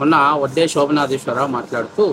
మొన్న వడ్డే శోభనాథేశ్వరరావు మాట్లాడుతూ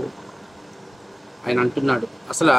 ఆయన అంటున్నాడు అసలు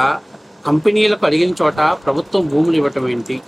కంపెనీలకు అడిగిన చోట ప్రభుత్వం భూములు ఇవ్వటం ఏంటి?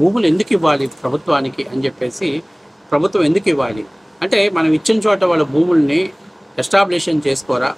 భూములు ఎందుకు ఇవ్వాలి ప్రభుత్వానికి అని చెప్పేసి ప్రభుత్వం ఎందుకు ఇవ్వాలి? అంటే మనం ఇచ్చిన చోట వాళ్ళ భూముల్ని ఎస్టాబ్లిషన్ చేసుకోరా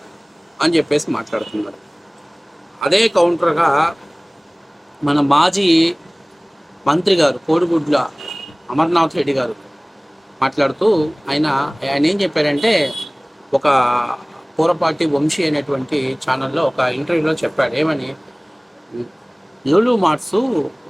అని చెప్పేసి మాట్లాడుతున్నారు. అదే కౌంటర్గా మన మాజీ మంత్రి గారు కోడిగుడ్ల అమర్నాథ్ రెడ్డి గారు మాట్లాడుతూ ఆయన ఆయన ఏం చెప్పారంటే ఒక పూరపాటి వంశీ అనేటువంటి ఛానల్లో ఒక ఇంటర్వ్యూలో చెప్పాడు. ఏమని? లూలు మార్ట్స్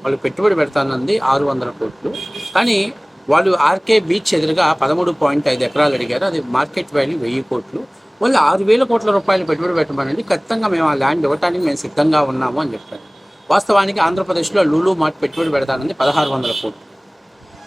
వాళ్ళు పెట్టుబడి పెడతానంది ఆరు వందల కోట్లు. కానీ వాళ్ళు ఆర్కే బీచ్ ఎదురుగా పదమూడు పాయింట్ ఐదు ఎకరాలు అడిగారు. అది మార్కెట్ వాల్యూ వెయ్యి కోట్లు. వాళ్ళు ఆరు వేల కోట్ల రూపాయలు పెట్టుబడి పెట్టమనండి. ఖచ్చితంగా మేము ఆ ల్యాండ్ ఇవ్వడానికి మేము సిద్ధంగా ఉన్నాము అని చెప్పారు. వాస్తవానికి ఆంధ్రప్రదేశ్లో లూలు మార్ట్ పెట్టుబడి పెడతానంది పదహారు వందల కోట్లు.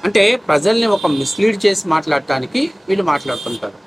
అంటే ప్రజల్ని ఒక మిస్లీడ్ చేసి మాట్లాడటానికి వీళ్ళు మాట్లాడుతుంటారు.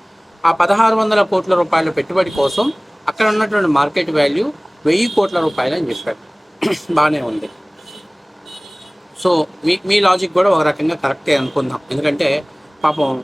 ఆ పదహారు వందల కోట్ల రూపాయల పెట్టుబడి కోసం అక్కడ ఉన్నటువంటి మార్కెట్ వాల్యూ వెయ్యి కోట్ల రూపాయలు అని చెప్పారు. బాగానే ఉంది. సో మీ మీ లాజిక్ కూడా ఒక రకంగా కరెక్టే అనుకుందాం. ఎందుకంటే పాపం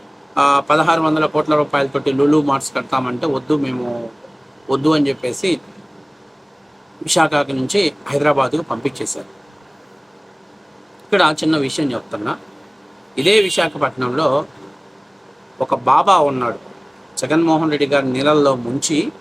పదహారు వందల కోట్ల రూపాయలతోటి లులు మార్ట్స్ కడతామంటే వద్దు మేము వద్దు అని చెప్పేసి విశాఖకి నుంచి హైదరాబాద్కు పంపించేశారు. ఇక్కడ చిన్న విషయం చెప్తున్నా. ఇదే విశాఖపట్నంలో ఒక బాబా ఉన్నాడు. జగన్మోహన్ రెడ్డి గారి నీళ్ళల్లో ముంచి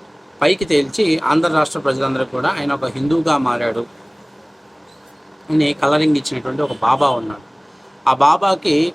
పైకి తేల్చి ఆంధ్ర రాష్ట్ర ప్రజలందరూ కూడా ఆయన ఒక హిందువుగా మారాడు అని కలరింగ్ ఇచ్చినటువంటి ఒక బాబా ఉన్నాడు. ఆ బాబాకి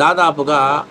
దాదాపుగా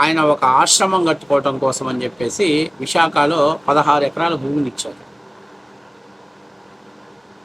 ఆయన ఒక ఆశ్రమం కట్టుకోవటం కోసం అని చెప్పేసి విశాఖలో పదహారు ఎకరాల భూమిని ఇచ్చారు.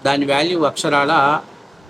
దాని వాల్యూ అక్షరాల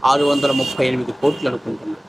ఆరు వందల ముప్పై ఎనిమిది కోట్లు అనుకుంటున్నాను.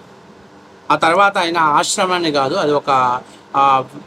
ఆ తర్వాత ఆయన ఆశ్రమాన్ని కాదు అది ఒక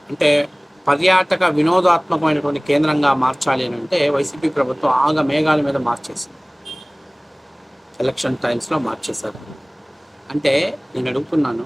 అంటే పర్యాటక వినోదాత్మకమైనటువంటి కేంద్రంగా మార్చాలి అని అంటే వైసీపీ ప్రభుత్వం ఆగ మేఘాల మీద మార్చేసింది ఎలక్షన్ టైమ్స్లో మార్చేశారు అంటే నేను అడుగుతున్నాను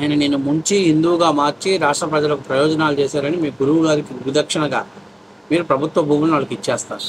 ఆయన నేను ముంచి హిందువుగా మార్చి రాష్ట్ర ప్రజలకు ప్రయోజనాలు చేశారని మీ గురువు గారికి గురుదక్షిణగా మీరు ప్రభుత్వ భూములను వాళ్ళకి ఇచ్చేస్తారు.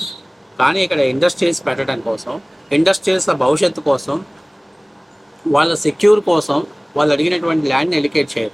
కానీ ఇక్కడ ఇండస్ట్రీస్ పెట్టడం కోసం ఇండస్ట్రీస్ భవిష్యత్తు కోసం వాళ్ళ సెక్యూర్ కోసం వాళ్ళు అడిగినటువంటి ల్యాండ్ని ఎలికేట్ చేయరు.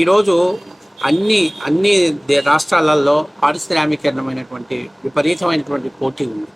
ఈరోజు అన్ని అన్ని దే- రాష్ట్రాలలో పారిశ్రామికరణమైనటువంటి విపరీతమైనటువంటి పోటీ ఉంది.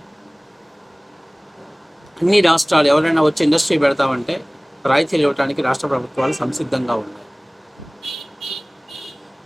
అన్ని రాష్ట్రాలు ఎవరైనా వచ్చి ఇండస్ట్రీ పెడతామంటే రాయితీలు ఇవ్వడానికి రాష్ట్ర ప్రభుత్వాలు సంసిద్ధంగా ఉన్నాయి.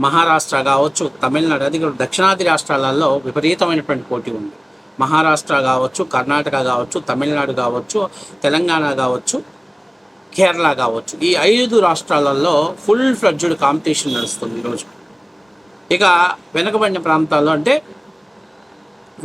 మహారాష్ట్ర కావచ్చు తమిళనాడు అది దక్షిణాది రాష్ట్రాలలో విపరీతమైనటువంటి పోటీ ఉంది. మహారాష్ట్ర కావచ్చు కర్ణాటక కావచ్చు తమిళనాడు కావచ్చు తెలంగాణ కావచ్చు కేరళ కావచ్చు. ఈ ఐదు రాష్ట్రాలలో ఫుల్ ఫ్లడ్జ్డ్ కాంపిటీషన్ నడుస్తుంది ఈరోజు. ఇక వెనుకబడిన ప్రాంతాల్లో అంటే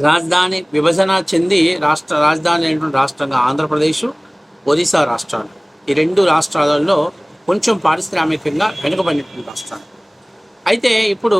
రాజధాని విభజన చెంది రాష్ట్ర రాజధాని అయినటువంటి రాష్ట్రంగా ఆంధ్రప్రదేశ్ ఒరిస్సా రాష్ట్రాలు. ఈ రెండు రాష్ట్రాలలో కొంచెం పారిశ్రామికంగా వెనుకబడినటువంటి రాష్ట్రాలు. అయితే ఇప్పుడు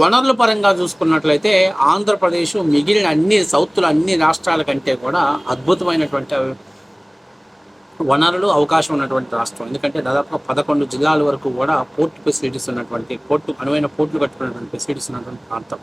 వనరుల పరంగా చూసుకున్నట్లయితే ఆంధ్రప్రదేశ్ మిగిలిన అన్ని సౌత్లో అన్ని రాష్ట్రాల కంటే కూడా అద్భుతమైనటువంటి వనరులు అవకాశం ఉన్నటువంటి రాష్ట్రం. ఎందుకంటే దాదాపుగా పదకొండు జిల్లాల వరకు కూడా పోర్ట్ ఫెసిలిటీస్ ఉన్నటువంటి పోర్టు అనువైన పోర్టులు కట్టుకున్నటువంటి ఫెసిలిటీస్ ఉన్నటువంటి ప్రాంతం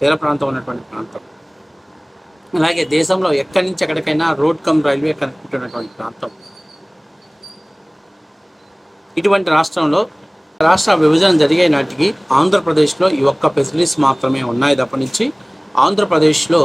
తీర ప్రాంతం ఉన్నటువంటి ప్రాంతం. అలాగే దేశంలో ఎక్కడి నుంచి ఎక్కడికైనా రోడ్ కమ్ రైల్వే కనెక్ట్ ఉన్నటువంటి ప్రాంతం. ఇటువంటి రాష్ట్రంలో రాష్ట్ర విభజన జరిగే నాటికి ఆంధ్రప్రదేశ్లో ఈ ఒక్క ఫెసిలిటీస్ మాత్రమే ఉన్నాయి. తప్ప నుంచి ఆంధ్రప్రదేశ్లో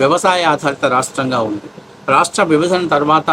వ్యవసాయ ఆధారిత రాష్ట్రంగా ఉంది. రాష్ట్ర విభజన తర్వాత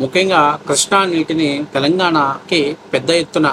ముఖ్యంగా కృష్ణా నీటిని తెలంగాణకి పెద్ద ఎత్తున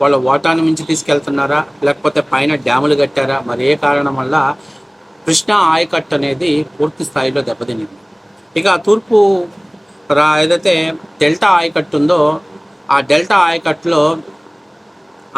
వాళ్ళ వాటాను మించి తీసుకెళ్తున్నారా? లేకపోతే పైన డ్యాములు కట్టారా? మరి ఏ కారణం వల్ల కృష్ణా ఆయకట్టు అనేది పూర్తి స్థాయిలో దెబ్బతినింది? ఇక తూర్పు రా ఏదైతే డెల్టా ఆయకట్టు ఉందో ఆ డెల్టా ఆయకట్టులో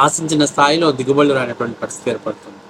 ఆశించిన స్థాయిలో దిగుబడులు రానటువంటి పరిస్థితి ఏర్పడుతుంది.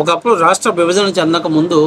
ఒకప్పుడు రాష్ట్ర విభజన చెందక ముందు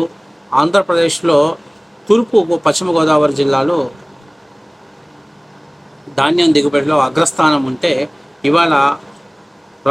ఆంధ్రప్రదేశ్లో తూర్పు పశ్చిమ గోదావరి జిల్లాలో ధాన్యం దిగుబడిలో అగ్రస్థానం ఉంటే ఇవాళ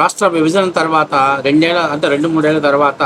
రాష్ట్ర విభజన తర్వాత రెండేళ్ళ అంటే రెండు మూడేళ్ళ తర్వాత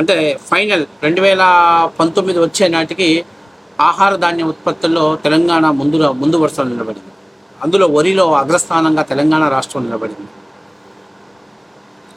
అంటే ఫైనల్ రెండు వేల పంతొమ్మిది వచ్చే నాటికి ఆహార ధాన్య ఉత్పత్తుల్లో తెలంగాణ ముందులో ముందు వరుసలో నిలబడింది. అందులో వరిలో అగ్రస్థానంగా తెలంగాణ రాష్ట్రం నిలబడింది.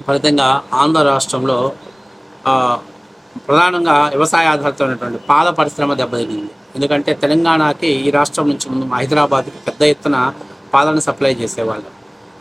ఫలితంగా ఆంధ్ర రాష్ట్రంలో ప్రధానంగా వ్యవసాయ ఆధారితమైనటువంటి పాల పరిశ్రమ దెబ్బతినింది. ఎందుకంటే తెలంగాణకి ఈ రాష్ట్రం నుంచి ముందు హైదరాబాద్కి పెద్ద ఎత్తున పాలను సప్లై చేసేవాళ్ళు.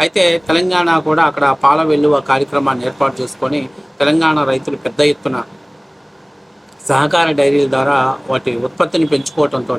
అయితే తెలంగాణ కూడా అక్కడ పాల వెల్లువ కార్యక్రమాన్ని ఏర్పాటు చేసుకొని తెలంగాణ రైతులు పెద్ద ఎత్తున సహకార డైరీల ద్వారా వాటి ఉత్పత్తిని పెంచుకోవడంతో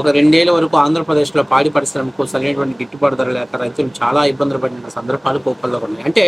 ఒక రెండేళ్ళ వరకు ఆంధ్రప్రదేశ్లో పాడి పరిశ్రమకు సరైనటువంటి గిట్టుబాటు ధర లేక రైతులు చాలా ఇబ్బందులు పడిన సందర్భాలు కోపంలో ఉన్నాయి. అంటే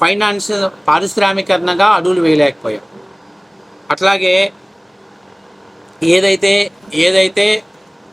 ఫైనాన్స్ పారిశ్రామికరణగా అడుగులు వేయలేకపోయాం. అట్లాగే ఏదైతే ఏదైతే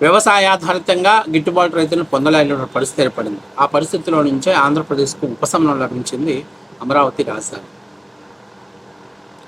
వ్యవసాయాధారితంగా గిట్టుబాటు రైతులను పొందలేని పరిస్థితి ఏర్పడింది. ఆ పరిస్థితిలో నుంచే ఆంధ్రప్రదేశ్కు ఉపశమనం లభించింది అమరావతి రాజధాని.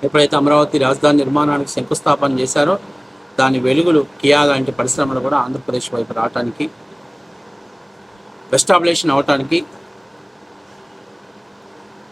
ఎప్పుడైతే అమరావతి రాజధాని నిర్మాణానికి శంకుస్థాపన చేశారో దాని వెలుగులు కియా లాంటి పరిశ్రమలు కూడా ఆంధ్రప్రదేశ్ వైపు రావటానికి ఎస్టాబ్లిషన్ అవటానికి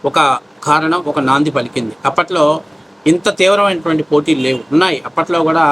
ఒక కారణం ఒక నాంది పలికింది. అప్పట్లో ఇంత తీవ్రమైనటువంటి పోటీలు లేవు. ఉన్నాయి. అప్పట్లో కూడా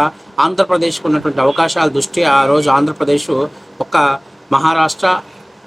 ఆంధ్రప్రదేశ్కు ఉన్నటువంటి అవకాశాల దృష్ట్యా ఆ రోజు ఆంధ్రప్రదేశ్ ఒక మహారాష్ట్ర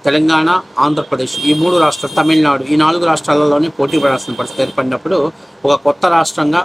తెలంగాణ ఆంధ్రప్రదేశ్ ఈ మూడు రాష్ట్రాలు తమిళనాడు ఈ నాలుగు రాష్ట్రాలలోనే పోటీ పడాల్సిన పరిస్థితి ఏర్పడినప్పుడు ఒక కొత్త రాష్ట్రంగా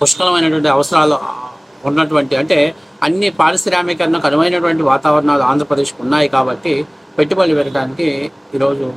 పుష్కలమైనటువంటి అవసరాలు ఉన్నటువంటి అంటే అన్ని పారిశ్రామికరణకు అనువైనటువంటి వాతావరణాలు ఆంధ్రప్రదేశ్కు ఉన్నాయి కాబట్టి పెట్టుబడులు పెట్టడానికి ఈరోజు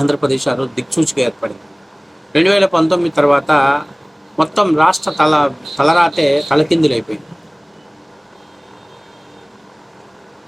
ఆంధ్రప్రదేశ్ ఆ రోజు దిక్సూచిగా ఏర్పడింది. రెండు వేల పంతొమ్మిది తర్వాత మొత్తం రాష్ట్ర తల తలరాతే తలకిందులైపోయింది.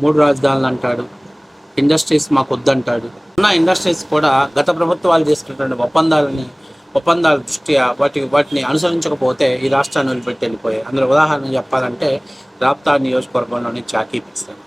మూడు రాజధానులు అంటాడు ఇండస్ట్రీస్ మాకు వద్దంటాడు. ఉన్న ఇండస్ట్రీస్ కూడా గత ప్రభుత్వాలు చేసుకున్నటువంటి ఒప్పందాలని ఒప్పందాల దృష్ట్యా వాటి వాటిని అనుసరించకపోతే ఈ రాష్ట్రాన్ని వదిలిపెట్టి వెళ్ళిపోయాయి. అందులో ఉదాహరణ చెప్పాలంటే రాప్తా నియోజకవర్గంలోని చాకీ పిస్తాను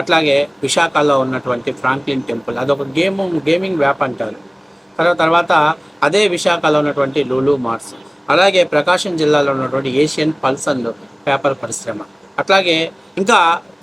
అట్లాగే విశాఖలో ఉన్నటువంటి ఫ్రాంక్లిన్ టెంపుల్ అదొక గేమ్ గేమింగ్ వ్యాప్ అంటారు. తర్వాత తర్వాత అదే విశాఖలో ఉన్నటువంటి లూలు మార్స్ అలాగే ప్రకాశం జిల్లాలో ఉన్నటువంటి ఏషియన్ పల్సన్లు పేపర్ పరిశ్రమ. అట్లాగే ఇంకా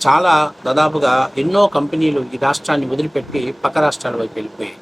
చాలా దాదాపుగా ఎన్నో కంపెనీలు ఈ రాష్ట్రాన్ని వదిలిపెట్టి పక్క రాష్ట్రాల వైపు వెళ్ళిపోయాయి.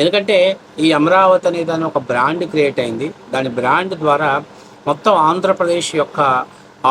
ఎందుకంటే ఈ అమరావతి అనే దాని ఒక బ్రాండ్ క్రియేట్ అయింది. దాని బ్రాండ్ ద్వారా మొత్తం ఆంధ్రప్రదేశ్ యొక్క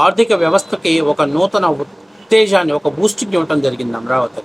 ఆర్థిక వ్యవస్థకి ఒక నూతన ఉత్తేజాన్ని ఒక బూస్టింగ్ ఇవ్వటం జరిగింది అమరావతి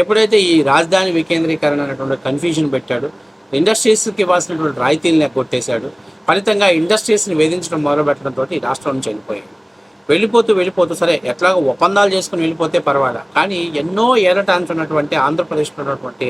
ఎప్పుడైతే ఈ రాజధాని వికేంద్రీకరణ అనేటువంటి కన్ఫ్యూజన్ పెట్టాడు ఇండస్ట్రీస్కి ఇవ్వాల్సినటువంటి రాయితీలని కొట్టేశాడు. ఫలితంగా ఇండస్ట్రీస్ని వేధించడం మొదలుపెట్టడంతో ఈ రాష్ట్రం నుంచి వెళ్ళిపోయాడు వెళ్ళిపోతూ వెళ్ళిపోతూ సరే ఎట్లాగో ఒప్పందాలు చేసుకుని వెళ్ళిపోతే పర్వాలా. కానీ ఎన్నో ఏరటాన్స్ ఉన్నటువంటి ఆంధ్రప్రదేశ్లో ఉన్నటువంటి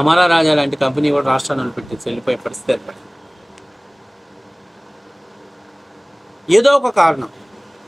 అమరా రాజా లాంటి కంపెనీ కూడా రాష్ట్రాన్ని పెట్టి వెళ్ళిపోయే పరిస్థితి ఏర్పడింది. ఏదో ఒక కారణం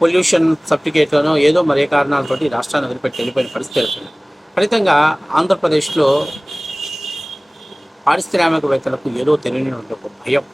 పొల్యూషన్ సర్టిఫికేట్లోనో ఏదో మరే కారణాలతోటి రాష్ట్రాన్ని వదిలిపెట్టి వెళ్ళిపోయిన పరిస్థితి ఏర్పడింది. ఫలితంగా ఆంధ్రప్రదేశ్లో పారిశ్రామికవేత్తలకు ఏదో తెలియని ఒక భయం.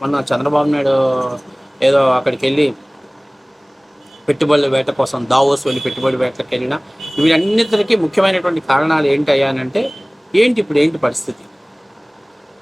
మొన్న చంద్రబాబు నాయుడు ఏదో అక్కడికి వెళ్ళి పెట్టుబడుల వేట కోసం దావోస్ వెళ్ళి పెట్టుబడి వేటకి వెళ్ళినా వీటన్నిటికీ ముఖ్యమైనటువంటి కారణాలు ఏంటి అయ్యానంటే ఏంటి ఇప్పుడు ఏంటి పరిస్థితి?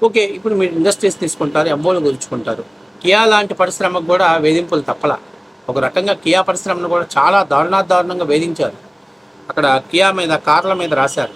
ఓకే ఇప్పుడు మీరు ఇండస్ట్రీస్ తీసుకుంటారు ఎంబోలు గురుచుకుంటారు కియా లాంటి పరిశ్రమకు కూడా వేధింపులు తప్పల. ఒక రకంగా కియా పరిశ్రమను కూడా చాలా దారుణాదారుణంగా వేధించారు. అక్కడ కియా మీద కార్ల మీద రాశారు.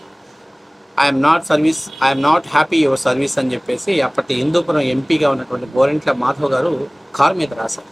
I'm not service I'm not happy your service అని చెప్పేసి అప్పటి హిందూపురం ఎంపీగా ఉన్నటువంటి గోరెంట్ల మాధవ్ గారు కారు మీద రాశారు.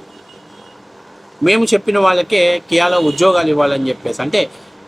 మేము చెప్పిన వాళ్ళకే కియాలో ఉద్యోగాలు ఇవ్వాలని చెప్పేసి అంటే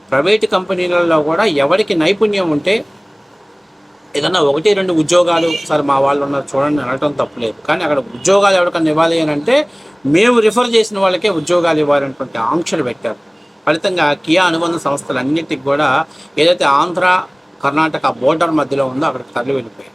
ప్రైవేట్ కంపెనీలలో కూడా ఎవరికి నైపుణ్యం ఉంటే ఏదన్నా ఒకటి రెండు ఉద్యోగాలు సార్ మా వాళ్ళు ఉన్నారు చూడండి అనటం తప్పులేదు కానీ అక్కడ ఉద్యోగాలు ఎవరికన్నా ఇవ్వాలి అని అంటే మేము రిఫర్ చేసిన వాళ్ళకే ఉద్యోగాలు ఇవ్వాలనేటువంటి ఆంక్షలు పెట్టారు. ఫలితంగా కియా అనుబంధ సంస్థలన్నిటికి కూడా ఏదైతే ఆంధ్ర కర్ణాటక బోర్డర్ మధ్యలో ఉందో అక్కడికి తరలి వెళ్ళిపోయాయి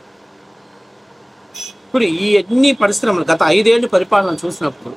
ఇప్పుడు ఈ ఎన్ని పరిశ్రమలు గత ఐదేళ్ళు పరిపాలన చూసినప్పుడు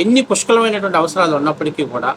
ఎన్ని పుష్కలమైనటువంటి అవసరాలు ఉన్నప్పటికీ కూడా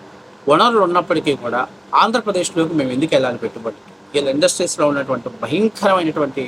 వనరులు ఉన్నప్పటికీ కూడా ఆంధ్రప్రదేశ్లోకి మేము ఎందుకు వెళ్ళాలి పెట్టుబడి? వీళ్ళ ఇండస్ట్రీస్లో ఉన్నటువంటి భయంకరమైనటువంటి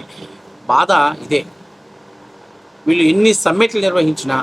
బాధ ఇదే. వీళ్ళు ఎన్ని సమ్మిట్లు నిర్వహించినా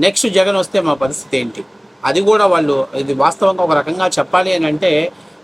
నెక్స్ట్ జగన్ వస్తే మా పరిస్థితి ఏంటి? అది కూడా వాళ్ళు ఇది వాస్తవంగా ఒక రకంగా చెప్పాలి అని అంటే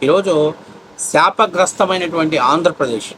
ఈరోజు శాపగ్రస్తమైనటువంటి ఆంధ్రప్రదేశ్.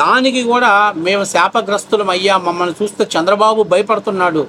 దానికి కూడా మేము శాపగ్రస్తులం అయ్యా మమ్మల్ని చూస్తే చంద్రబాబు భయపడుతున్నాడు.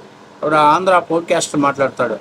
ఆంధ్ర పోడ్కాస్టర్ మాట్లాడతాడు.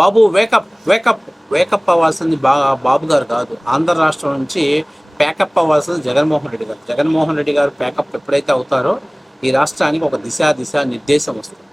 బాబు వేకప్ వేకప్ వేకప్ అవ్వాల్సింది బా బాబు గారు కాదు. ఆంధ్ర రాష్ట్రం నుంచి ప్యాకప్ అవ్వాల్సింది జగన్మోహన్ రెడ్డి గారు. జగన్మోహన్ రెడ్డి గారు ప్యాకప్ ఎప్పుడైతే అవుతారో ఈ రాష్ట్రానికి ఒక దిశ దిశ నిర్దేశం వస్తుంది.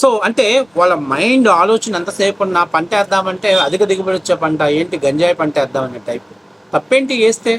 సో అంటే వాళ్ళ మైండ్ ఆలోచన ఎంతసేపు నా పంట వేద్దామంటే అధిక దిగుబడి వచ్చే పంట ఏంటి గంజాయి పంట వేద్దామనే టైపు. తప్పేంటి వేస్తే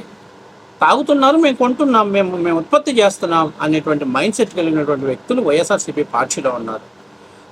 తాగుతున్నారు మేము కొంటున్నాం మేము మేము ఉత్పత్తి చేస్తున్నాం అనేటువంటి మైండ్ సెట్ కలిగినటువంటి వ్యక్తులు వైఎస్ఆర్సీపీ పార్టీలో ఉన్నారు.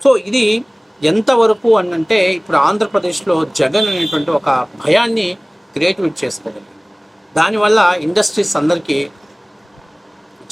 సో ఇది ఎంతవరకు అనంటే ఇప్పుడు ఆంధ్రప్రదేశ్లో జగన్ అనేటువంటి ఒక భయాన్ని క్రియేటివేట్ చేసుకోగలిగింది దానివల్ల ఇండస్ట్రీస్ అందరికీ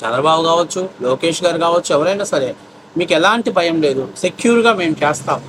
చంద్రబాబు కావచ్చు లోకేష్ గారు కావచ్చు ఎవరైనా సరే మీకు ఎలాంటి భయం లేదు. సెక్యూర్గా మేము చేస్తాం.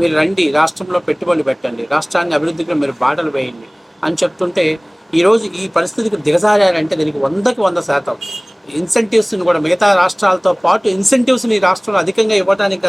మీరు రండి రాష్ట్రంలో పెట్టుబడులు పెట్టండి రాష్ట్రాన్ని అభివృద్ధికి మీరు బాటలు వేయండి అని చెప్తుంటే ఈరోజు ఈ పరిస్థితికి దిగజారారంటే దీనికి వందకి వంద శాతం. ఇన్సెంటివ్స్ని కూడా మిగతా రాష్ట్రాలతో పాటు ఇన్సెంటివ్స్ని ఈ రాష్ట్రంలో అధికంగా ఇవ్వడానికి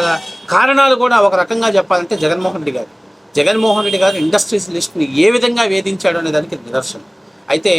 కారణాలు కూడా ఒక రకంగా చెప్పాలంటే జగన్మోహన్ రెడ్డి గారు. జగన్మోహన్ రెడ్డి గారు ఇండస్ట్రీస్ లిస్ట్ని ఏ విధంగా వేధించాడు అనే దానికి నిదర్శనం. అయితే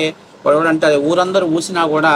అంటే ఊరందరూ ఊసినా కూడా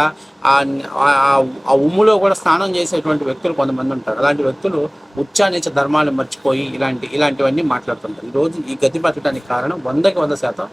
ఆ ఉమ్ములో కూడా స్నానం చేసేటువంటి వ్యక్తులు కొంతమంది ఉంటారు. అలాంటి వ్యక్తులు ఉచ్చానిచ ధర్మాలు మర్చిపోయి ఇలాంటి ఇలాంటివన్నీ మాట్లాడుతుంటారు. ఈరోజు ఈ గతి పట్టడానికి కారణం వందకి వంద శాతం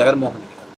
జగన్మోహన్ రెడ్డి